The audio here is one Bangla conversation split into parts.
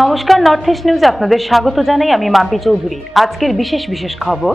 নমস্কার নর্থ ইস্ট নিউজ আপনাদের স্বাগত জানাই আমি মাম্পি চৌধুরী। আজকের বিশেষ বিশেষ খবর।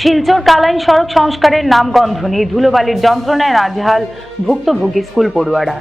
শিলচর কালাইন সড়ক সংস্কারের নামগন্ধ নেই ধুলোবালির যন্ত্রণায় নাজেহাল ভুক্তভোগী স্কুল পড়ুয়ারা।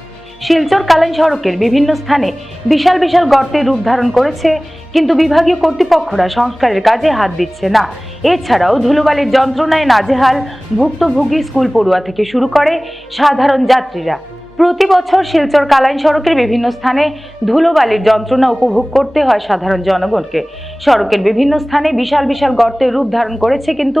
শিলচর কালাইন সড়কের বিভিন্ন স্থানে বিশাল বিশাল গর্তের রূপ ধারণ করেছে, কিন্তু বিভাগীয় কর্তৃপক্ষরা সংস্কারের কাজে হাত দিচ্ছে না। এছাড়াও ধুলোবালির যন্ত্রণায় নাজেহাল ভুক্তভোগী স্কুল পড়ুয়া থেকে শুরু করে সাধারণ যাত্রীরা। প্রতি বছর শিলচর কালাইন সড়কের বিভিন্ন স্থানে ধুলোবালির যন্ত্রণা উপভোগ করতে হয় সাধারণ জনগণকে। সড়কের বিভিন্ন স্থানে বিশাল বিশাল গর্তের রূপ ধারণ করেছে কিন্তু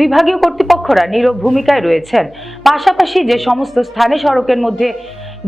বিভাগীয় কর্তৃপক্ষরা নীরব ভূমিকায় রয়েছেন। পাশাপাশি যে সমস্ত স্থানে সড়কের মধ্যে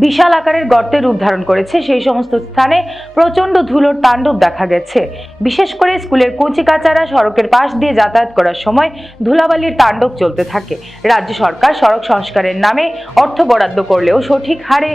বিশাল আকারের গর্তের রূপ ধারণ করেছে। সেই সমস্ত স্থানে প্রচণ্ড ধুলোর তাণ্ডব দেখা গেছে। বিশেষ করে স্কুলের কচিকাচারা সড়কের পাশ দিয়ে যাতায়াত করার সময় ধুলাবালির তাণ্ডব চলতে থাকে। রাজ্য সরকার সড়ক সংস্কারের নামে অর্থ বরাদ্দ করলেও সঠিক হারে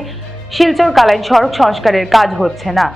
শিলচর কালাইন সড়ক সংস্কারের কাজ হচ্ছে না।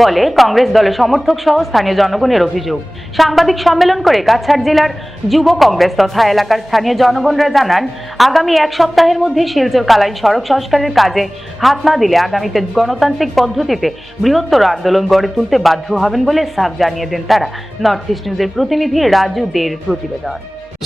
বলে কংগ্রেস দলের সমর্থক সহ স্থানীয় জনগণের অভিযোগ। সাংবাদিক সম্মেলন করে কাছাড় জেলার যুব কংগ্রেস তথা এলাকার স্থানীয় জনগণরা জানান, আগামী এক সপ্তাহের মধ্যে শিলচর কালাইন সড়ক সংস্কারের কাজে হাত না দিলে আগামীতে গণতান্ত্রিক পদ্ধতিতে বৃহত্তর আন্দোলন গড়ে তুলতে বাধ্য হবেন বলে সাফ জানিয়ে দেন তারা। নর্থ ইস্ট নিউজের প্রতিনিধি রাজু দের প্রতিবেদন।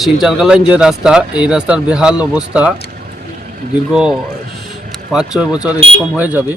শিলচারকালাইন যে রাস্তা, এই রাস্তার বেহাল অবস্থা দীর্ঘ পাঁচ ছয় বছর এরকম হয়ে যাবে।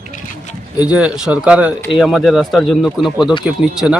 এই যে সরকার এই আমাদের রাস্তার জন্য কোনো পদক্ষেপ নিচ্ছে না,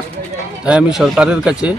তাই আমি সরকারের কাছে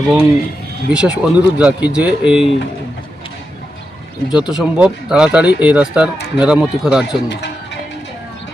এবং বিশেষ অনুরোধ রাখি যে এই যত সম্ভব তাড়াতাড়ি এই রাস্তার মেরামতি করার জন্য।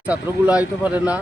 ছাত্রগুলো আইতে পারে না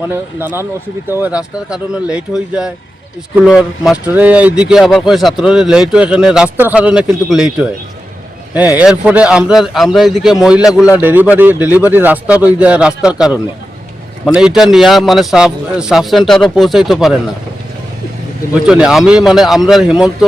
মানে নানান অসুবিধা হয়, রাস্তার কারণে লেট হয়ে যায়। স্কুলের মাস্টারে এইদিকে আবার কয় ছাত্রদের লেট হয়, এখানে রাস্তার কারণে কিন্তু লেট হয়। হ্যাঁ এরপরে আমরা আমরা এইদিকে মহিলাগুলা ডেলিভারি ডেলিভারি রাস্তা রয়ে যায় রাস্তার কারণে। মানে এটা নিয়ে মানে সাব সাব সেন্টারও পৌঁছাইতে পারে না। বুঝছ নি? আমি মানে আমরা হিমন্ত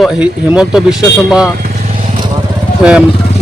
হিমন্ত বিশ্ব শর্মা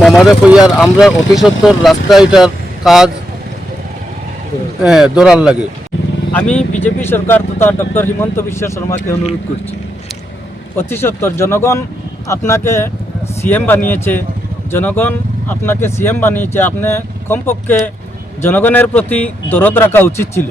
মামারে কইয়ার আমরা অতি সত্তর রাস্তা এটার কাজ দৌড়ার লাগে। আমি বিজেপি সরকার তথা ডক্টর হিমন্ত বিশ্ব শর্মাকে অনুরোধ করছি। অতি সত্তর জনগণ আপনাকে সিএম বানিয়েছে, জনগণ আপনাকে সিএম বানিয়েছে, আপনি কমপক্ষে জনগণের প্রতি দরদ রাখা উচিত ছিল।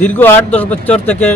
দীর্ঘ আট দশ বছর থেকে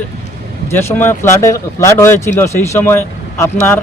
যে সময় ফ্লাডের ফ্লাড হয়েছিল, সেই সময় আপনার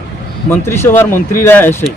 মন্ত্রিসভার মন্ত্রীরা এসে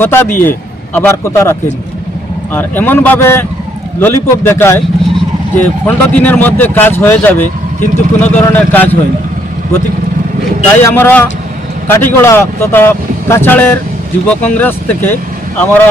কথা দিয়ে আবার কথা রাখেন। আর এমনভাবে ললিপপ দেখায় যে পনেরো দিনের মধ্যে কাজ হয়ে যাবে, কিন্তু কোনো ধরনের কাজ হয়নি। গতি, তাই আমরা কাটিগোড়া তথা কাছাড়ের যুব কংগ্রেস থেকে আমরা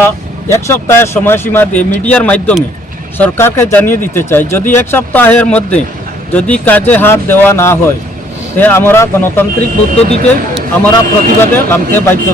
এক সপ্তাহের সময়সীমা দিয়ে মিডিয়ার মাধ্যমে সরকারকে জানিয়ে দিতে চাই, যদি এক সপ্তাহের মধ্যে যদি কাজে হাত দেওয়া না হয়, তে আমরা গণতান্ত্রিক পদ্ধতিতে আমরা প্রতিবাদে নামতে বাধ্য।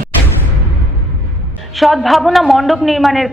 সদ্ভাবনা মণ্ডপ নির্মাণের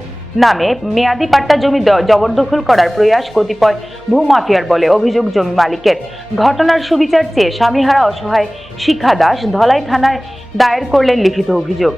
নামে মেয়াদি পাট্টা জমি জবরদখল করার প্রয়াস কতিপয় ভূমাফিয়ার বলে অভিযোগ জমি মালিকের। ঘটনার সুবিচার চেয়ে স্বামীহারা অসহায় শিখা দাস ধলাই থানায় দায়ের করলেন লিখিত অভিযোগ।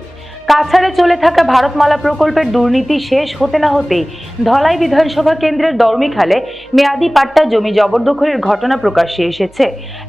কাছাড়ে চলে থাকা ভারতমালা প্রকল্পের দুর্নীতি শেষ হতে না হতেই ধলাই বিধানসভা কেন্দ্রের দর্মিখালে মেয়াদি পাট্টা জমি জবরদখলের ঘটনা প্রকাশ্যে এসেছে।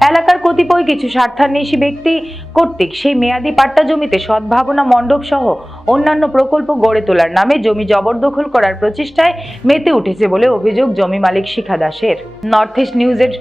এলাকার কতিপয় কিছু স্বার্থান্বেষী ব্যক্তি কর্তৃক সেই মেয়াদি পাট্টা জমিতে সদ্ভাবনা মণ্ডপ সহ অন্যান্য প্রকল্প গড়ে তোলার নামে জমি জবরদখল করার প্রচেষ্টায় মেতে উঠেছে বলে অভিযোগ জমি মালিক শিখা দাসের। নর্থ ইস্ট নিউজের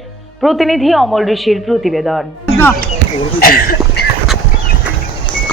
প্রতিনিধি অমল ঋষির প্রতিবেদন ফার্স্ট ইয়ে জানুয়ারি থেকে ফার্স্ট জানুয়ারি থেকে তো ভালো হয়েছিল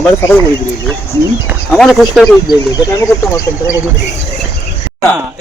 আমার খাবার করে দিল আমার খোঁজ করে আমি করতাম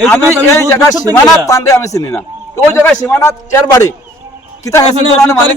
আমি এই জায়গা সীমানাত পান্ডে আমি চিনি না। ওই জায়গায় সীমানাত এর বাড়ি। কিতা হেসিন তোরানে মালিক?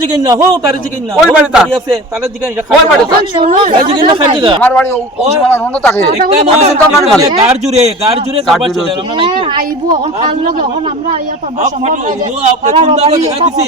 ওই বাড়ি তার? ওই বাড়ি তার? আমার বাড়ি ও- ওই সীমানার অন্য থাকে আমি চিন্তা করি মালিক। গাড় জুড়ে গাড় জুড়ে গাড় জুড়ে আছে। হ্যাঁ, আইবো এখন কাল লগে এখন আমরা ইয়া পাবো সম্ভব হয়ে না তো আমি আমার- এটা তো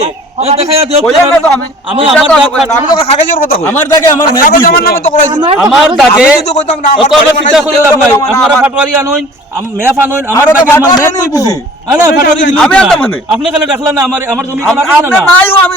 আমার দাগে আমার মেয়ে। আমার নামে তো করাইছি না। আমার দাগে আমি যদি কইতাম না আমার অত বাড়ি আবার চিন্তা করে লাভ নাই বানাইছি, আমার- আপনারা আমার- আনইন মেয়া ফানইন আমার দাগে আমার ফাটওয়ারি কইবো আরে ফাটওয়ারি দিলি আমি আনতাম মানে। আপনি খালি না আমার আমার জমি আমার- নাইও আমি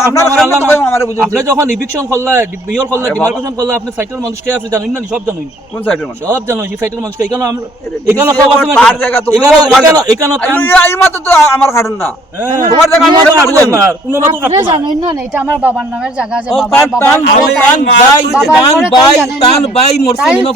আপনার- তো আমারে বুঝাইছে। আপনি যখন ইভিকশন করলা বিয়ল করলা ডিমার্কেশন করলা আপনি সাইটের মানুষকে আপনি জানেন না সব জানেন কোন মানুষ? সব জানো এই সাইটের মানুষকে এখানে আমরা এখানে সব আছে এখানে তো আমার কারণ না। হ্যাঁ। তোমার জায়গা আমার আপনি জানেন না এটা আমার বাবার নামের জায়গা আছে তান তান তান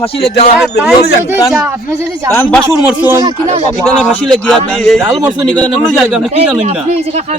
ফাঁসি আমি আপনি যদি জানেন তান বাসুর? এখানে ফাঁসি ডাল ফাঁসি আপনি কি জানেন না?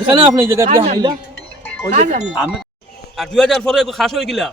এখানে। আপনি জায়গা দিয়ে হামিলা। না। আর দুই হাজার পরে খাস হয়ে গেলা?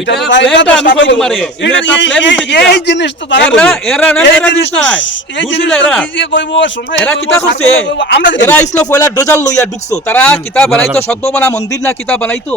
এটা তো ভাই, এটা প্লেনটা তো আমি কই তোমারে এটা একটা এই- হইছে এই জিনিস তো তারা এরা এরা না এরা জিনিস জিনিস এই জিনিস এরা? কি যে কইবো, শুনবে, এরা কিতা করছে? আমরা এরা ইসলো পয়লা ডজাল লইয়া ঢুকছো। তারা কিতা বানাইতো? সত্য মন্দির না কিতা বানাইতো?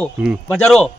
বাজারও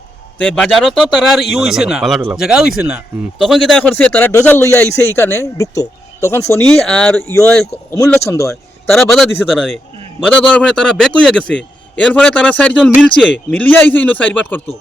তে বাজারও তো তারার ইউ হইছে না জায়গা হইছে না। তখন কিতা করছে? তারা ডজাল লইয়া আইছে এইখানে ঢুকতো। তখন ফনি আর ইয়ে অমূল্য ছন্দ হয়। তারা বাধা দিছে তারারে। বাধা দেওয়ার ফলে তারা ব্যাক হইয়া গেছে। এর ফলে তারা চারজন মিলছে। মিলিয়া আইছে ইনো চারবার করতো।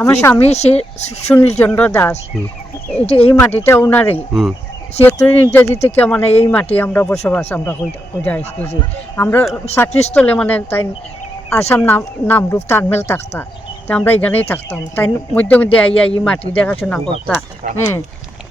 আমার স্বামী সুনীল চন্দ্র দাস। এটা এই মাটিটা ওনারই ছিয়াত্তর ইংরেজি থেকে মানে এই মাটি আমরা বসবাস আমরা খুঁজে আসতেছি আমরা চাকরিস্থলে মানে তাই আসাম নাম নামরূপ তানমেল থাকতা। তা আমরা এখানেই থাকতাম। তাই মধ্যে মধ্যে আইয়া এই মাটি দেখাশোনা করতা। হ্যাঁ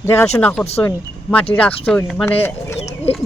দেখাশোনা করছইন মাটি রাখছইন। মানে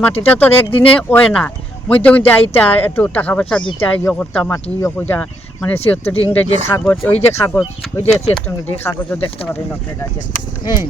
মাটিটা তো একদিনে ওয় না। মধ্যে মধ্যে আইতা একটু টাকা পয়সা দিতা ইয়ে করতাম মাটি ইয়ে কইরা মানে ছিয়াত্তর ইংরেজির কাগজ ওই যে কাগজ ওই যে ছিয়াত্তর ইংরেজির কাগজও দেখতে পারেন আপনারা যে। হ্যাঁ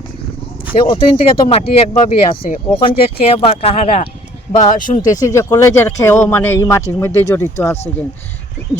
সে অতদিন থেকে তো মাটি একভাবেই আছে। ওখান যে খেয়ে বা কাহারা বা শুনতেছি যে কলেজের খেয়েও মানে এই মাটির মধ্যে জড়িত আছে যে।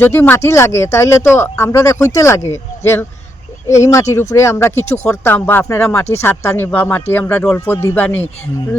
যদি মাটি লাগে তাহলে তো আমরা কইতে লাগে যে এই মাটির উপরে আমরা কিছু করতাম বা আপনারা মাটি ছাড়তানি বা মাটি আমরা অল্প দিবানি।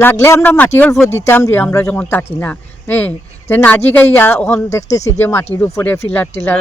লাগলে আমরা মাটি অল্প দিতাম যে আমরা যখন থাকি না। হ্যাঁ তেন আজিকাল এখন দেখতেছি যে মাটির উপরে ফিলার টিলার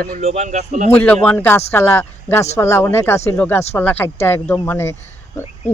মূল্যবান গাছপালা গাছপালা গাছপালা অনেক আছিল গাছপালা খাইটা একদম মানে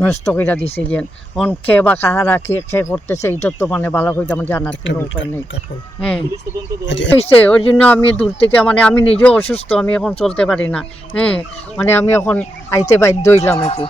নষ্ট করে দিছে যে অন খে বা কাহারা খে খে করতেছে এটা তো মানে ভালো করে আমার জানার কোনো উপায় নেই। হ্যাঁ। হয়েছে ওর জন্য আমি দূর থেকে মানে আমি নিজেও অসুস্থ আমি এখন চলতে পারি না। হ্যাঁ মানে আমি এখন আইতে বাধ্য হইলাম আর কি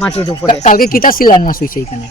মাটির উপরে। কালকে কিতা শিলান্যাস হয়েছে এখানে?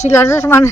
শিলান্যাস মানে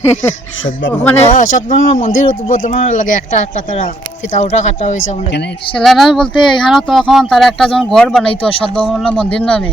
মানে সৎবাংলা মন্দির উদ্বোধন লাগে একটা একটা তারা ফিতা উঠা কাটা হয়েছে মানে এখানে বলতে এখানে তো এখন তারা একটা যখন ঘর বানাইতো সদ্ভাবনা মন্দির নামে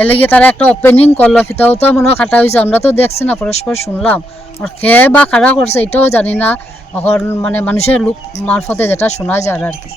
এর লেগে তারা একটা ওপেনিং করল ফিতা উঠা মনে হয় কাটা হয়েছে আমরা তো দেখছি না পরস্পর শুনলাম। আর খেয়ে বা খাড়া করছে এটাও জানি না এখন মানে মানুষের লোক মারফতে যেটা শোনা যায় আর কি।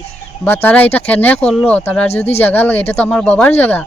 বা তারা এটা কেনে করল তারা যদি জায়গা লাগে এটা তো আমার বাবার জায়গা।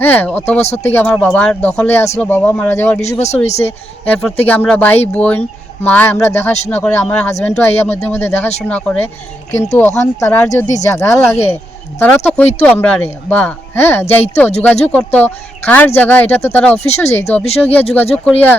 হ্যাঁ অত বছর থেকে আমার বাবার দখলে আসলো, বাবা মারা যাওয়ার বিশ বছর হয়েছে। এরপর থেকে আমরা ভাই, বোন, মা, আমরা দেখাশোনা করে, আমার হাজব্যান্ডও আইয়া মধ্যে মধ্যে দেখাশোনা করে। কিন্তু এখন তারার যদি জাগা লাগে তারা তো কইতো আমরা রে বা হ্যাঁ যাইতো যোগাযোগ করতো। কার জায়গা? এটা তো তারা অফিসও যাইতো। অফিসও গিয়া যোগাযোগ করিয়া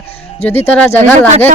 যদি তারা জায়গা লাগে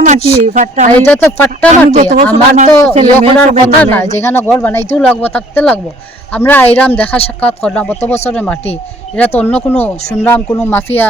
ফাট্টা এটা তো আমি মাটি। আমার তো ইয়ে করার কথা না যেখানে ঘর বানাইতেও লাগবো থাকতে লাগবো। আমরা আইরাম দেখা সাক্ষাৎ করলাম গত বছরের মাটি। এটা তো অন্য কোনো শুনলাম কোনো মাফিয়া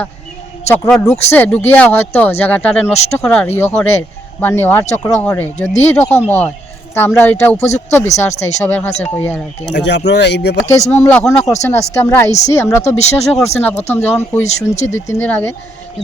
চক্র ঢুকছে ঢুকিয়া হয়তো জায়গাটারে নষ্ট করার ইয়ে করে বা নেওয়ার চক্র করে। যদি এরকম হয় তা আমরা এটা উপযুক্ত বিচার চাই সবের কাছে কইয়া আর কি আপনারা এই ব্যাপারে কেস মামলা এখনও করছেন আজকে আমরা আইছি আমরা তো বিশ্বাসও করছি না প্রথম যখন কই শুনছি দুই তিন দিন আগে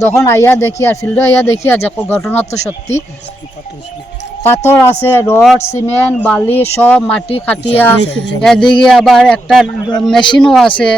তখন আইয়া দেখি আর ফিল্ডে আইয়া দেখি আর যে ঘটনা তো সত্যি। পাথর আছে রড সিমেন্ট বালি সব মাটি খাটিয়া এদিকে আবার একটা মেশিনও আছে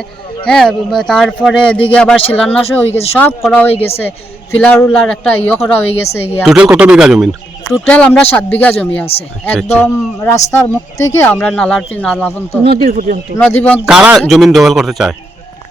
হ্যাঁ তারপরে এদিকে আবার শিলান্যাসও হয়ে গেছে সব করা হয়ে গেছে। ফিলার উলার একটা ইয়ে করা হয়ে গেছে গিয়া। টোটাল কত বিঘা জমি? টোটাল আমরা সাত বিঘা জমি আছে। একদম রাস্তার মুখ থেকে আমরা নালার নালা পর্যন্ত। নদীর পর্যন্ত। নদী বন্ধ কারা জমি দখল করতে চায়?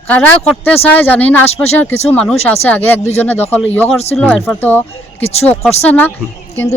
কারা করতে চায় জানি না। আশপাশের কিছু মানুষ আছে আগে এক দুজনে দখল ইয়ে করছিল এরপর তো কিছু করছে না। কিন্তু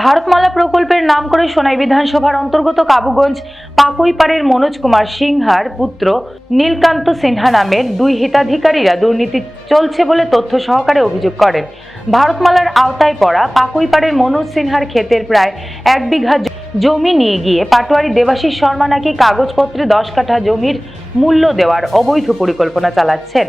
ভারতমালা প্রকল্পের নাম করে সোনাই বিধানসভার অন্তর্গত কাবুগঞ্জ পাকুইপাড়ের মনোজ কুমার সিংহার পুত্র নীলকান্ত সিনহা নামের দুই হিতাধিকারীরা দুর্নীতি চলছে বলে তথ্য সহকারে অভিযোগ করেন। ভারতমালার আওতায় পড়া পাকুইপাড়ের মনোজ সিনহার ক্ষেতের প্রায় এক বিঘা জমি নিয়ে গিয়ে পাটোয়ারি দেবাশিস শর্মা নাকি কাগজপত্রে দশ কাঠা জমির মূল্য দেওয়ার অবৈধ পরিকল্পনা চালাচ্ছেন।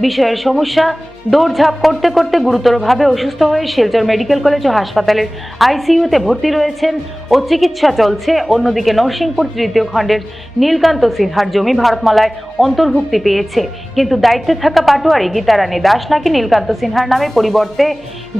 বিষয়ের সমস্যা, দৌড়ঝাঁপ করতে করতে গুরুতরভাবে অসুস্থ হয়ে শিলচর মেডিকেল কলেজ ও হাসপাতালের আইসিইউতে ভর্তি রয়েছেন ও চিকিৎসা চলছে। অন্যদিকে নরসিংপুর তৃতীয় খণ্ডের নীলকান্ত সিনহার জমি ভারতমালায় অন্তর্ভুক্তি পেয়েছে। কিন্তু দায়িত্বে থাকা পাটোয়ারি গীতারানী দাস নাকি নীলকান্ত সিনহার নামে পরিবর্তে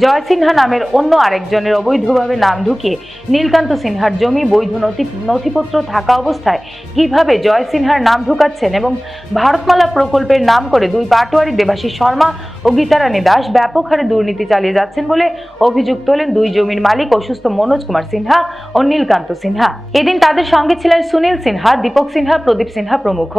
জয় সিনহা নামের অন্য আরেকজনের অবৈধভাবে নাম ঢুকিয়ে নীলকান্ত সিনহার জমি বৈধ নথি নথিপত্র থাকা অবস্থায় কীভাবে জয় সিনহার নাম ঢুকাচ্ছেন এবং ভারতমালা প্রকল্পের নাম করে দুই পাটোয়ারি দেবাশিস শর্মা ও গীতারানী দাস ব্যাপক হারে দুর্নীতি চালিয়ে যাচ্ছেন বলে অভিযোগ তোলেন দুই জমির মালিক অসুস্থ মনোজ কুমার সিনহা ও নীলকান্ত সিনহা। এদিন তাদের সঙ্গে ছিলেন সুনীল সিনহা, দীপক সিনহা, প্রদীপ সিনহা প্রমুখ।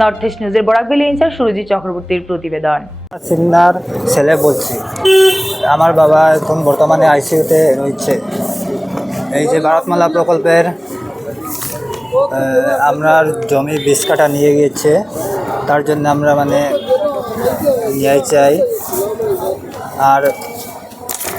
নর্থ ইস্ট নিউজের বরাকবেলি ইনচার্জ সুরজিৎ চক্রবর্তীর প্রতিবেদন। সিন্নার ছেলে বলছি। আমার বাবা এখন বর্তমানে আইসিইউতে রয়েছে। এই যে ভারতমালা প্রকল্পের আমরা জমি বিষ কাটা নিয়ে গিয়েছে। তার জন্য আমরা মানে ন্যায় চাই আর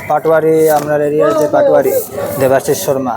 পাটোয়ারি আমরা এরিয়ার যে পাটোয়ারি, দেবাশিস শর্মা,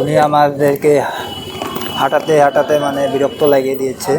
উনি আমাদেরকে হাঁটাতে হাঁটাতে মানে বিরক্ত লাগিয়ে দিয়েছে।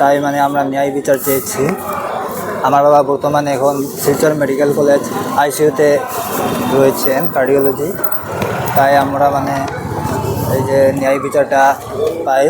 তাই মানে আমরা ন্যায় বিচার চেয়েছি। আমার বাবা বর্তমানে এখন শিলচর মেডিকেল কলেজ, আইসিইউতে রয়েছেন কার্ডিওলজি তাই আমরা মানে এই যে ন্যায় বিচারটা পাই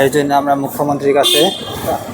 এর জন্য আমরা মুখ্যমন্ত্রীর কাছে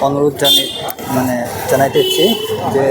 অনুরোধ জানি মানে জানাইতেছি যে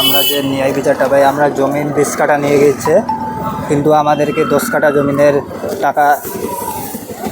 আমরা যে ন্যায় বিচারটা পাই, আমরা জমিন বিশ কাটা নিয়ে গেছে, কিন্তু আমাদেরকে দশ কাটা জমিনের টাকা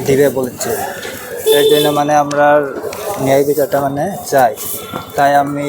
দিবে বলেছে। এর জন্য মানে আমরা ন্যায় বিচারটা মানে চাই। তাই আমি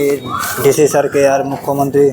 ডিসি স্যারকে আর মুখ্যমন্ত্রী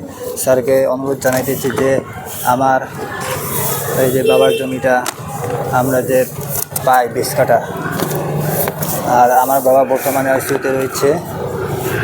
স্যারকে অনুরোধ জানাইতেছি যে আমার এই যে বাবার জমিটা আমরা যে পাই বিশ কাটা আর আমার বাবা বর্তমানে আইসিউতে রয়েছে।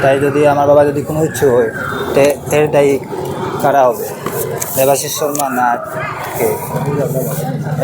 তাই যদি আমার বাবা যদি কোনো ইচ্ছু হয়, তে এর দায়ী কারা হবে? দেবাশিস শর্মা না কে?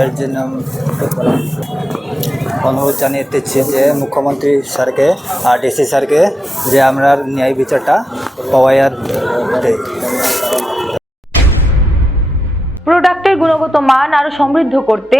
এর জন্য অনুরোধ জানিয়েছি যে মুখ্যমন্ত্রী স্যারকে, আর ডিসি স্যারকে, যে আমরা ন্যায় বিচারটা পাওয়াইয়ার দেয়। গুণগত মান আরও সমৃদ্ধ করতে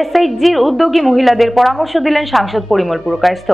এসএইচজির উদ্যোগী মহিলাদের পরামর্শ দিলেন সাংসদ পরিমল পুরকায়স্থ।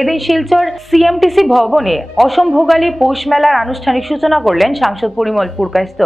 এদিন শিলচর সিএমটিসি ভবনে অসম ভোগালী পৌষ মেলার আনুষ্ঠানিক সূচনা করলেন সাংসদ Parimal Purkayastha.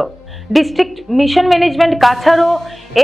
District mission management Cachar ও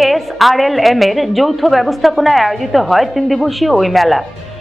এএসআরএলএম এর যৌথ ব্যবস্থাপনায় আয়োজিত হয় তিন দিবসীয় ওই মেলা।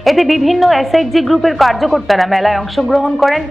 এতে বিভিন্ন এসএইচজি গ্রুপের কার্যকর্তারা মেলায় অংশগ্রহণ করেন।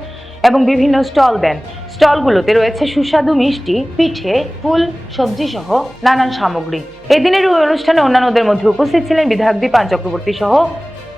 এবং বিভিন্ন স্টল দেন। স্টলগুলোতে রয়েছে সুস্বাদু মিষ্টি, পিঠে, ফুল সবজি সহ নানান সামগ্রী। এদিনের ওই অনুষ্ঠানে অন্যান্যদের মধ্যে উপস্থিত ছিলেন বিধায়ক দীপান চক্রবর্তী সহ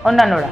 অন্যান্যরা।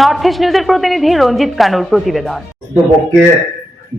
নর্থ ইস্ট নিউজের প্রতিনিধি রঞ্জিত কানুর প্রতিবেদন। পক্ষে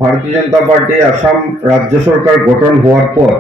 ভারতীয় জনতা পার্টি আসাম রাজ্য সরকার গঠন হওয়ার পর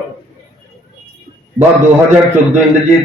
বা দু হাজার চোদ্দ ইংরেজি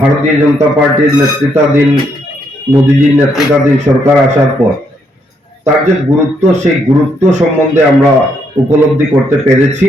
ভারতীয় জনতা পার্টির নেতৃত্বাধীন মোদীজির নেতৃত্বাধীন সরকার আসার পর তার যে গুরুত্ব, সেই গুরুত্ব সম্বন্ধে আমরা উপলব্ধি করতে পেরেছি।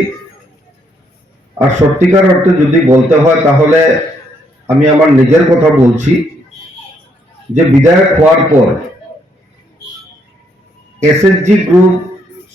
আর সত্যিকার অর্থে যদি বলতে হয়, তাহলে আমি আমার নিজের কথা বলছি যে বিধায়ক হওয়ার পর এসএসজি গ্রুপ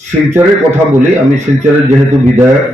শিলচরের কথা বলি। আমি শিলচরের যেহেতু বিধায়ক,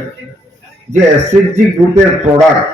যে এসএসজি গ্রুপের প্রোডাক্ট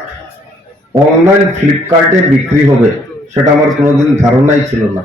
অনলাইন ফ্লিপকার্টে বিক্রি হবে, সেটা আমার কোনোদিন ধারণাই ছিল না।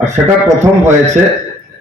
আর সেটা প্রথম হয়েছে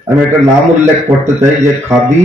আমি একটা নাম উল্লেখ করতে চাই যে খাদি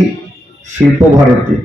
শিল্প ভারতী।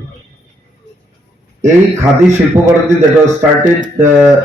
এই Khadi Shilpa Bharati that was started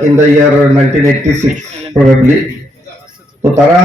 in the year nineteen eighty তো তারা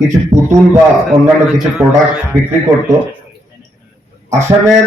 কিছু পুতুল বা অন্যান্য কিছু প্রোডাক্ট বিক্রি করত। আসামের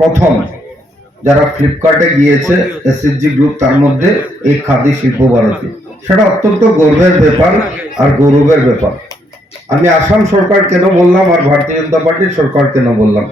প্রথম যারা ফ্লিপকার্টে গিয়েছে এসএসজি গ্রুপ তার মধ্যে এই খাদি শিল্প ভারতী। সেটা অত্যন্ত গর্বের ব্যাপার আর গৌরবের ব্যাপার। আমি আসাম সরকার কেন বললাম আর ভারতীয় জনতা পার্টির সরকার কেন বললাম?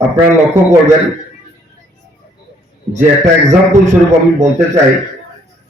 আপনারা লক্ষ্য করবেন যে একটা এক্সাম্পল স্বরূপ আমি বলতে চাই,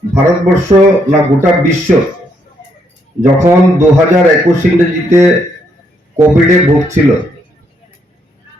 ভারতবর্ষ না গোটা বিশ্ব যখন দু হাজার একুশ ইংরেজিতে কোভিডে ভুগছিল,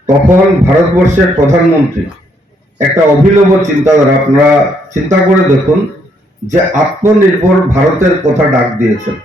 তখন ভারতবর্ষের প্রধানমন্ত্রী একটা অভিনব চিন্তাধারা, আপনারা চিন্তা করে দেখুন যে আত্মনির্ভর ভারতের কথা ডাক দিয়েছেন।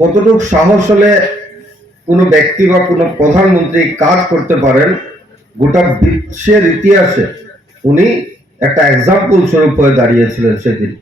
কতটুকু সাহস হলে কোনো ব্যক্তি বা কোনো প্রধানমন্ত্রী কাজ করতে পারেন, গোটা বিশ্বের ইতিহাসে উনি একটা এক্সাম্পল স্বরূপ হয়ে দাঁড়িয়েছিলেন সেদিন।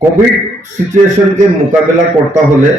কোভিড সিচুয়েশনকে মোকাবেলা করতে হলে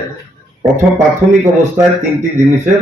প্রথম প্রাথমিক অবস্থায় তিনটি জিনিসের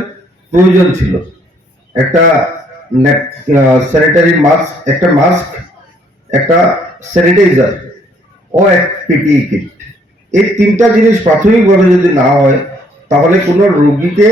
প্রয়োজন ছিল। একটা স্যানিটারি মাস্ক একটা মাস্ক একটা স্যানিটাইজার ও এক পিপিই কিট এই তিনটা জিনিস প্রাথমিকভাবে যদি না হয়, তাহলে কোনো রুগীকে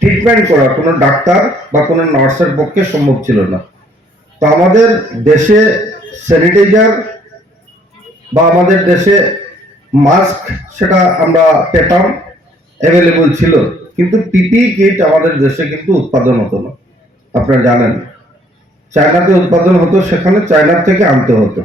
ট্রিটমেন্ট করা, কোনো ডাক্তার বা কোনো নার্সের পক্ষে সম্ভব ছিল না। তো আমাদের দেশে স্যানিটাইজার বা আমাদের দেশে মাস্ক সেটা আমরা পেতাম অ্যাভেলেবল ছিল। কিন্তু পিপিই কিট আমাদের দেশে কিন্তু উৎপাদন হতো না। আপনারা জানেন, চায়নাতে উৎপাদন হতো, সেখানে চায়নার থেকে আনতে হতো।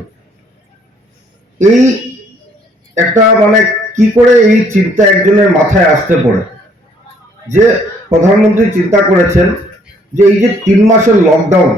এই একটা মানে কি করে এই চিন্তা একজনের মাথায় আসতে পড়ে যে প্রধানমন্ত্রী চিন্তা করেছেন যে এই যে তিন মাসের লকডাউন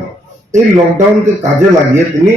এই লকডাউনকে কাজে লাগিয়ে তিনি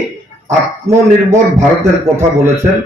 আত্মনির্ভর ভারতের কথা বলেছেন।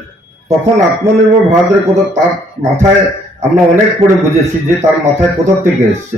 তখন আত্মনির্ভর ভারতের কথা তার মাথায় আমরা অনেক পড়ে বুঝেছি যে তার মাথায় কোথা থেকে এসছে।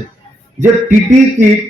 যে পিপি কিট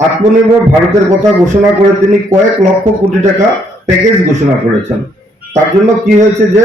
আত্মনির্ভর ভারতের কথা ঘোষণা করে তিনি কয়েক লক্ষ কোটি টাকা প্যাকেজ ঘোষণা করেছেন। তার জন্য কি হয়েছে যে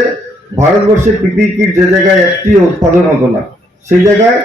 ভারতবর্ষে পিপি কিট যে জায়গায় একটি উৎপাদন হতো না, সেই জায়গায়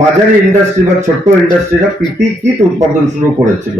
মাঝারি ইন্ডাস্ট্রি বা ছোট্ট ইন্ডাস্ট্রিরা পিপি কিট উৎপাদন শুরু করেছিল।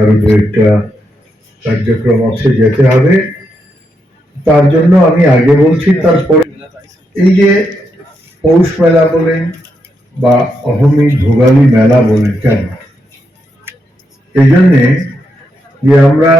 আরও দু একটা কার্যক্রম আছে যেতে হবে। তার জন্য আমি আগে বলছি, তারপরে এই যে পৌষ মেলা বলেন বা অহমি ভোগালী মেলা বলেন কেন, এই জন্যে যে আমরা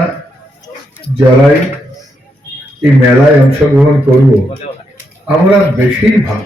যারাই এই মেলায় অংশগ্রহণ করব। আমরা বেশিরভাগ,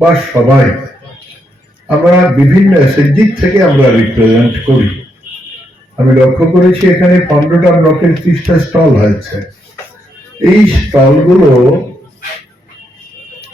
বা সবাই, আমরা বিভিন্ন এসএসজি থেকে আমরা রিপ্রেজেন্ট করি। আমি লক্ষ্য করেছি এখানে পনেরোটা ব্লকের ত্রিশটা স্টল হয়েছে। এই স্টলগুলো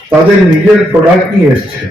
তাদের নিজের প্রোডাক্ট নিয়ে এসছে।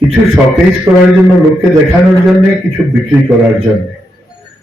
কিছু শকেজ করার জন্য, লোককে দেখানোর জন্য, কিছু বিক্রি করার জন্য।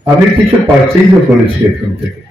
আমি কিছু পারচেজও করেছি এখান থেকে।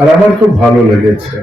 আর আমার খুব ভালো লেগেছে।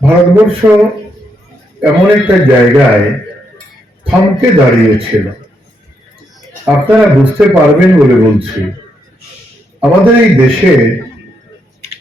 ভারতবর্ষ এমন একটা জায়গায় থমকে দাঁড়িয়েছিল। আপনারা বুঝতে পারবেন বলে বলছি, আমাদের এই দেশে,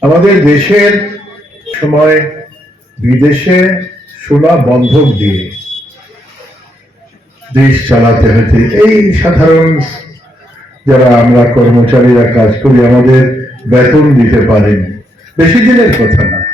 আমাদের দেশের সময় বিদেশে সোনা বন্ধক দিয়ে দেশ চালাতে হতে এই সাধারণ যারা আমরা কর্মচারীরা কাজ করি, আমাদের বেতন দিতে পারেন। বেশি দিনের কথা না।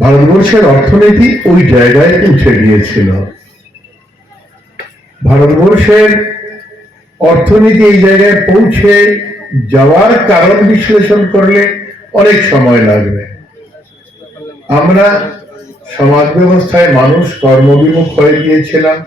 ভারতবর্ষের অর্থনীতি ওই জায়গায় পৌঁছে গিয়েছিল। ভারতবর্ষের অর্থনীতি এই জায়গায় পৌঁছে যাওয়ার কারণ বিশ্লেষণ করলে অনেক সময় লাগবে। আমরা সমাজ ব্যবস্থায় মানুষ কর্মবিমুখ হয়ে গিয়েছিলাম।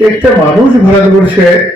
একটা মানুষ ভারতবর্ষে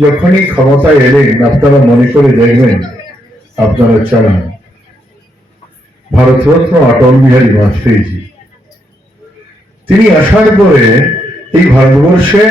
যখনই ক্ষমতায় এলেন আপনারা মনে করে দেখবেন আপনারা চালান। ভারতরত্ন অটল বিহারী বাজপেয়ীজি। তিনি আসার পরে এই ভারতবর্ষে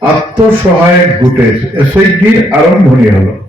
আত্মসহায়ক গুটের এসআইটির আরম্ভণী হলো।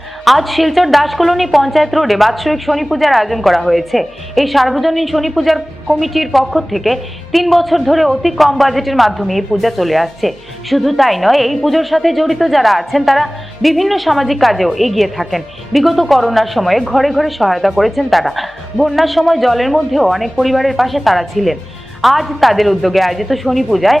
আজ শিলচর দাসকলোনি পঞ্চায়েত রোডে বাৎসরিক শনি পূজার আয়োজন করা হয়েছে। এই সার্বজনীন শনি পূজার কমিটির পক্ষ থেকে তিন বছর ধরে অতি কম বাজেটের মাধ্যমে এই পূজা চলে আসছে। শুধু তাই নয়, এই পুজোর সাথে জড়িত যারা আছেন, তারা বিভিন্ন সামাজিক কাজেও এগিয়ে থাকেন। বিগত করোনার সময়ে ঘরে ঘরে সহায়তা করেছেন তারা। বন্যার সময় জলের মধ্যেও অনেক পরিবারের পাশে তারা ছিলেন। আজ তাদের উদ্যোগে আয়োজিত শনি পূজায়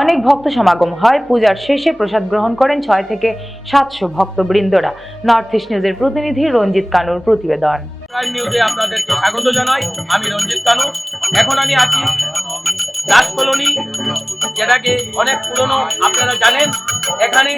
অনেক ভক্ত সমাগম হয়। পূজার শেষে প্রসাদ গ্রহণ করেন ছয় থেকে সাতশো ভক্তবৃন্দরা। নর্থ ইস্ট নিউজের প্রতিনিধি রঞ্জিত কানুর প্রতিবেদন। আপনাদেরকে স্বাগত জানাই। আমি রঞ্জিত কানু এখন আমি আছি দাস যেটাকে অনেক পুরনো আপনারা জানেন। এখানে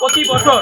প্রতি বছর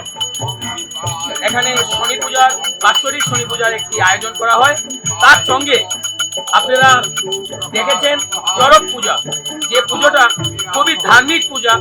এখানে শনি পূজার, বাৎসরিক শনি পূজার একটি আয়োজন করা হয়। তার সঙ্গে আপনারা দেখেছেন চরক পূজা। যে পুজোটা খুবই ধার্মিক পূজা,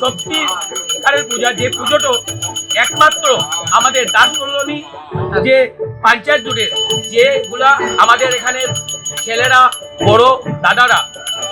সত্যিকারের পূজা, যে পুজোটা একমাত্র আমাদের দাস কলোনি যে পঞ্চায়েত জুড়ে যেগুলা আমাদের এখানে ছেলেরা, বড় দাদারা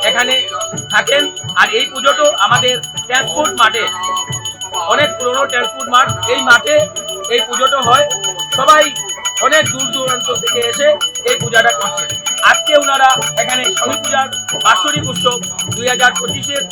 এখানে থাকেন। আর এই পুজোটা আমাদের ট্রান্সপোর্ট মাঠে, অনেক পুরনো ট্রান্সপোর্ট মাঠ। এই মাঠে এই পুজোটা হয়। সবাই অনেক দূর দূরান্ত থেকে এসে এই পূজাটা করছে। আজকে ওনারা এখানে শনি পূজার বাৎসরিক উৎসব দুই হাজার পঁচিশের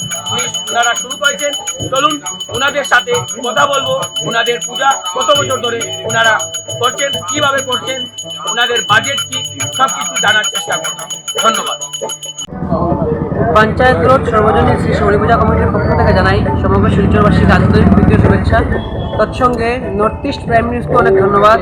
ওনারা শুরু করেছেন। চলুন ওনাদের সাথে কথা বলব। ওনাদের পূজা কত বছর ধরে ওনারা করছেন, কীভাবে করছেন ওনাদের বাজেট কি সব কিছু জানার চেষ্টা করবেন ধন্যবাদ। পঞ্চায়েত রোড সর্বজনীন শ্রী শনি পূজা কমিটির পক্ষ থেকে জানাই সমগ্র শিলচরবাসীকে আন্তরিক প্রীতীয় শুভেচ্ছা। তৎসঙ্গে নর্থ ইস্ট প্রাইম নিউজকে অনেক ধন্যবাদ।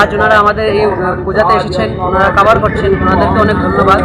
আজ ওনারা আমাদের এই পূজাতে এসেছেন, ওনারা কাভার করছেন, ওনাদেরকে অনেক ধন্যবাদ।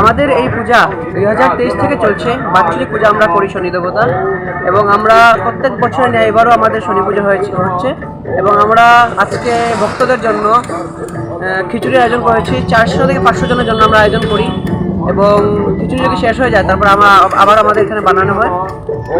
আমাদের এই পূজা দুই হাজার তেইশ থেকে চলছে, বাৎসরিক পূজা আমরা করি শনি দেবতা, এবং আমরা প্রত্যেক বছর নেয় এবারও আমাদের শনি পুজো হয়েছে, হচ্ছে। এবং আমরা আজকে ভক্তদের জন্য খিচুড়ির আয়োজন করেছি, চারশো থেকে পাঁচশো জনের জন্য আমরা আয়োজন করি। এবং খিচুড়ি যদি শেষ হয়ে যায়, তারপর আমরা আবার আমাদের এখানে বানানো হয়।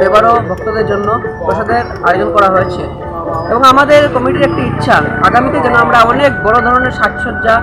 এবারও ভক্তদের জন্য প্রসাদের আয়োজন করা হয়েছে। এবং আমাদের কমিটির একটি ইচ্ছা, আগামীতে যেন আমরা অনেক বড় ধরনের সাজসজ্জা,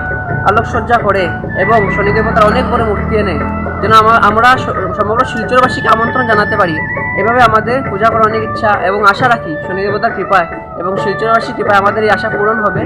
আলোকসজ্জা করে এবং শনি দেবতার অনেক বড় মূর্তি এনে যেন আমা- আমরা সমগ্র শিলচরবাসীকে আমন্ত্রণ জানাতে পারি। এভাবে আমাদের পূজা করার অনেক ইচ্ছা এবং আশা রাখি শনি দেবতার কৃপায় এবং শিলচরবাসীর কৃপায় আমাদের এই আশা পূরণ হবে।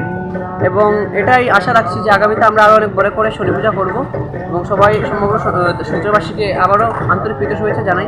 এবং এটাই আশা রাখছি যে আগামীতে আমরা আরও অনেক বড় করে শনি পূজা করব এবং সবাই সমগ্র স- শিলচরবাসীকে আবারও আন্তরিক প্রীতি শুভেচ্ছা জানাই।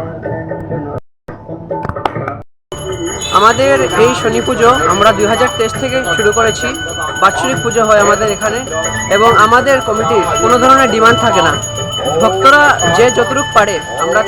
আমাদের এই শনি পুজো আমরা দুই হাজার তেইশ থেকে শুরু করেছি। বাৎসরিক পুজো হয় আমাদের এখানে এবং আমাদের কমিটির কোনো ধরনের ডিমান্ড থাকে না। ভক্তরা যে যতটুকু পারে আমরা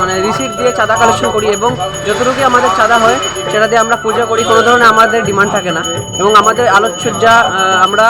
মানে রিসিট দিয়ে চাঁদা কালেকশন করি এবং যতটুকু আমাদের চাঁদা হয়, সেটা দিয়ে আমরা পূজা করি, কোনো ধরনের আমাদের ডিমান্ড থাকে না। এবং আমাদের আলোকসজ্জা আমরা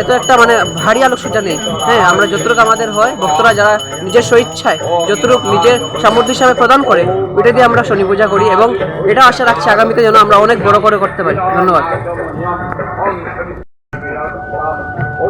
এত একটা মানে ভারী আলোকসজ্জা নেই। হ্যাঁ আমরা যতটুকু আমাদের হয়, ভক্তরা যারা নিজের স্বইচ্ছায় যতটুকু নিজের সামর্থ্য হিসাবে প্রদান করে, ওইটা দিয়ে আমরা শনি পূজা করি এবং এটা আশা রাখছি আগামীতে যেন আমরা অনেক বড় করে করতে পারি। ধন্যবাদ।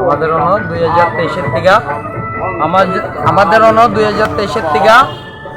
আমাদের অন দুই হাজার তেইশের থেকে আমাদের আমাদের অন দুই হাজার তেইশের থেকে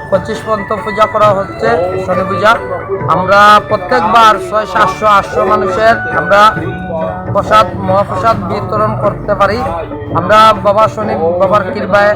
পঁচিশ পর্যন্ত পূজা করা হচ্ছে, শনি পূজা। আমরা প্রত্যেকবার ছয়, সাতশো, আটশো মানুষের আমরা প্রসাদ, মহাপ্রসাদ বিতরণ করতে পারি। আমরা বাবা শনি, বাবার কৃপায়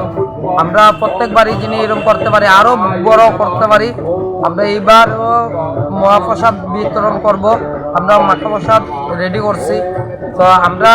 আমরা প্রত্যেকবারই যিনি এরকম করতে পারি আরও বড় করতে পারি। আমরা এইবারও মহাপ্রসাদ বিতরণ করব। আমরা মাখা প্রসাদ রেডি করছি। তো আমরা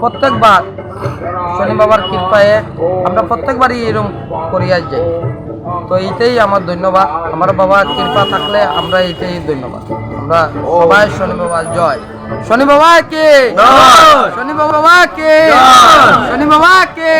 প্রত্যেকবার শনি বাবার কৃপায় আমরা প্রত্যেকবারই এরকম করিয়া যাই। তো এইটাই আমার ধন্যবাদ। আমার বাবার কৃপা থাকলে আমরা এইটাই ধন্যবাদ। আমরা সবাই শনি বাবা জয়। শনি বাবা কে শনি বাবা কে শনি বাবা কে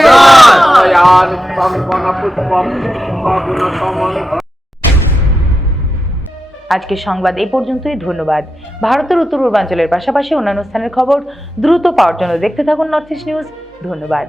আজকের সংবাদ এই পর্যন্তই, ধন্যবাদ। ভারতের উত্তর পূর্বাঞ্চলের পাশাপাশি অন্যান্য স্থানের খবর দ্রুত পাওয়ার জন্য দেখতে থাকুন নর্থ ইস্ট নিউজ ধন্যবাদ।